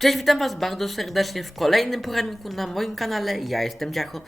Cześć, witam Was bardzo serdecznie w kolejnym poradniku na moim kanale. Ja jestem Dziacho,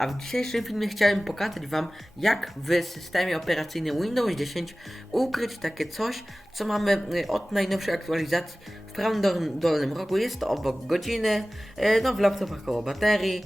a w dzisiejszym filmie chciałem pokazać Wam, jak w systemie operacyjnym Windows 10 ukryć takie coś, co mamy y, od najnowszej aktualizacji w prawym dol- dolnym rogu. Jest to obok godziny, y, no w laptopach koło baterii,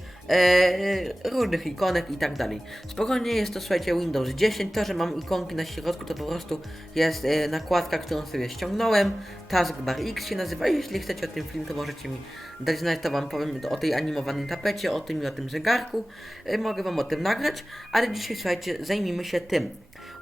y, różnych ikonek i tak dalej. Spokojnie jest to, słuchajcie, Windows 10. To, że mam ikonki na środku, to po prostu jest nakładka, którą sobie ściągnąłem. Taskbar X się nazywa. Jeśli chcecie o tym film, to możecie mi dać znać, to Wam powiem o tej animowanej tapecie, o tym i o tym zegarku. Y, Mogę Wam o tym nagrać, ale dzisiaj, słuchajcie, zajmijmy się tym.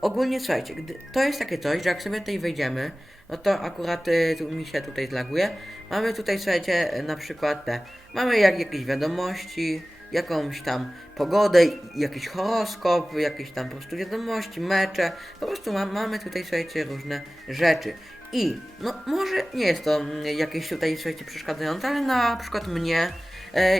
Ogólnie, słuchajcie, gdy, to jest takie coś, że jak sobie tutaj wejdziemy, no to akurat y, tu mi się tutaj zlaguje. Mamy tutaj, słuchajcie, na przykład te, mamy jak, jakieś wiadomości, jakąś tam pogodę, jakiś horoskop, jakieś tam po prostu wiadomości, mecze. Po prostu ma, mamy tutaj, słuchajcie, różne rzeczy. I, no może nie jest to mm, jakieś tutaj, słuchajcie, przeszkadzające, ale na przykład mnie e,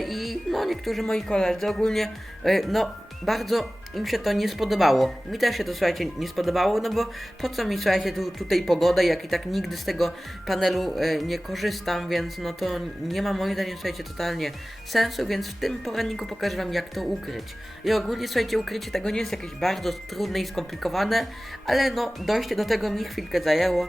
i no niektórzy moi koledzy ogólnie, e, no bardzo im się to nie spodobało. Mi też się to, słuchajcie, nie spodobało, no bo po co mi, słuchajcie, tu, tutaj pogoda, jak i tak nigdy z tego panelu e, nie korzystam, więc no to nie ma moim zdaniem, słuchajcie, totalnie sensu, więc w tym poradniku pokażę Wam, jak to ukryć. I ogólnie, słuchajcie, ukrycie tego nie jest jakieś bardzo trudne i skomplikowane, ale no dojście do tego mi chwilkę zajęło,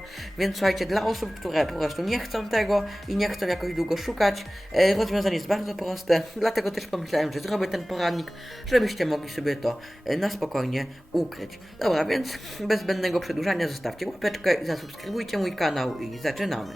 więc słuchajcie, dla osób, które po prostu nie chcą tego i nie chcą jakoś długo szukać, e, rozwiązanie jest bardzo proste, dlatego też pomyślałem, że zrobię ten poradnik, żebyście mogli sobie to na spokojnie ukryć. Dobra, więc bez zbędnego przedłużania zostawcie łapeczkę, zasubskrybujcie mój kanał i zaczynamy.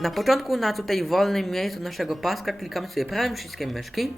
Na początku na tutaj wolnym miejscu naszego paska klikamy sobie prawym przyciskiem myszki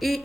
i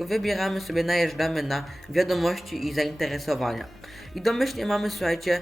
y, wybieramy sobie, najeżdżamy na wiadomości i zainteresowania. I domyślnie mamy, słuchajcie,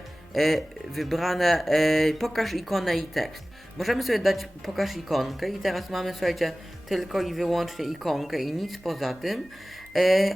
wybrane y, pokaż ikonę i tekst. Możemy sobie dać pokaż ikonkę i teraz mamy, słuchajcie, tylko i wyłącznie ikonkę i nic poza tym, y,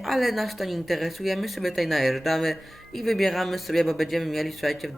ale nas to nie interesuje, my sobie tutaj najeżdżamy i wybieramy sobie, bo będziemy mieli, słuchajcie,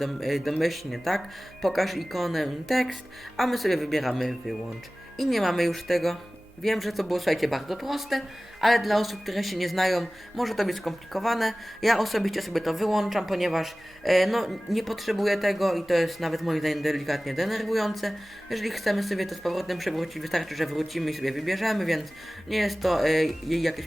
domyślnie, tak? Pokaż ikonę i tekst, a my sobie wybieramy wyłącz. I nie mamy już tego. Wiem, że to było, słuchajcie, bardzo proste, ale dla osób, które się nie znają, może to być skomplikowane. Ja osobiście sobie to wyłączam, ponieważ e, no, nie potrzebuję tego i to jest nawet moim zdaniem delikatnie denerwujące. Jeżeli chcemy sobie to z powrotem przywrócić, wystarczy, że wrócimy i sobie wybierzemy, więc nie jest to e, jej jakieś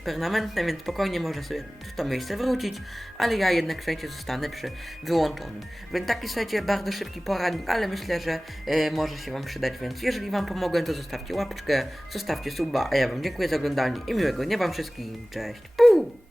permanentne, więc spokojnie można sobie w to miejsce wrócić, ale ja jednak, słuchajcie, zostanę przy wyłączonym. Więc taki, słuchajcie, bardzo szybki poradnik, ale myślę, że e, może się Wam przydać, więc jeżeli Wam pomogłem, to zostawcie łapeczkę, zostawcie a ja Wam dziękuję za oglądanie i miłego dnia Wam wszystkim. Cześć. Puu!